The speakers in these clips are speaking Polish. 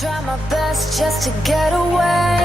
try my best just to get away,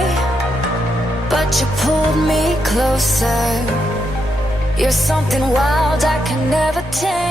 but you pulled me closer. You're something wild I can never tame,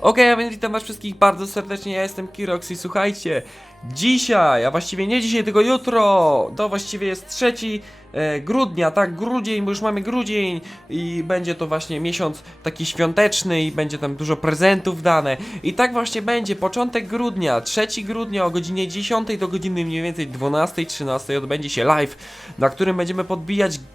Okej, a więc witam was wszystkich bardzo serdecznie, ja jestem Kirox i słuchajcie, dzisiaj, a właściwie nie dzisiaj, tylko jutro, to właściwie jest trzeci e, grudnia, tak, grudzień, bo już mamy grudzień i będzie to właśnie miesiąc taki świąteczny i będzie tam dużo prezentów dane. I tak właśnie będzie, początek grudnia, 3 grudnia o godzinie 10 do godziny mniej więcej 12-13 odbędzie się live, na którym będziemy podbijać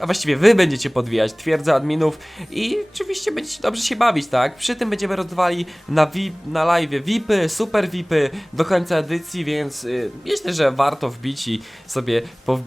a właściwie wy będziecie podwijać twierdzę adminów i oczywiście będziecie dobrze się bawić, tak? Przy tym będziemy rozdawali na, na live VIPy, super VIPy do końca edycji, więc y, myślę, że warto wbić i sobie po,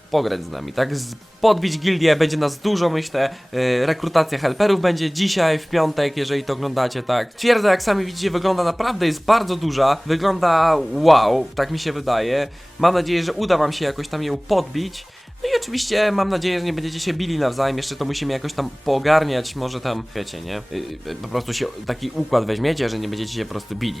pograć z nami, tak? Z, podbić gildię, będzie nas dużo, myślę. Y, rekrutacja helperów będzie dzisiaj, w piątek, jeżeli to oglądacie, tak? Twierdza, jak sami widzicie, wygląda naprawdę, jest bardzo duża. Wygląda wow, tak mi się wydaje. Mam nadzieję, że uda wam się jakoś tam ją podbić. No i oczywiście mam nadzieję, że nie będziecie się bili nawzajem, jeszcze to musimy jakoś tam poogarniać, może tam, wiecie, nie? Yy, yy, po prostu się taki układ weźmiecie, że nie będziecie się po prostu bili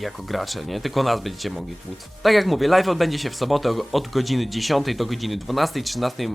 jako gracze, nie? Tylko nas będziecie mogli tłuc. Tak jak mówię, live odbędzie się w sobotę od godziny 10 do godziny 12, 13,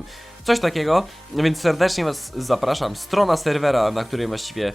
coś takiego, więc serdecznie was zapraszam. Strona serwera, na której właściwie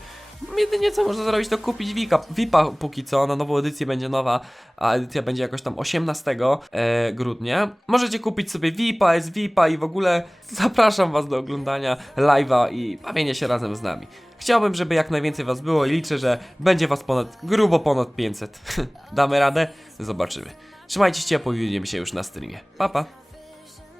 Jedynie co można zrobić to kupić Vika, VIPa póki co, na nową edycję będzie nowa, a edycja będzie jakoś tam 18 e, grudnia. Możecie kupić sobie VIPa, jest VIPa i w ogóle zapraszam was do oglądania live'a i bawienia się razem z nami. Chciałbym, żeby jak najwięcej was było i liczę, że będzie was ponad, grubo ponad 500. Damy radę? Zobaczymy. Trzymajcie się ciepło i widzimy się już na streamie. Pa pa!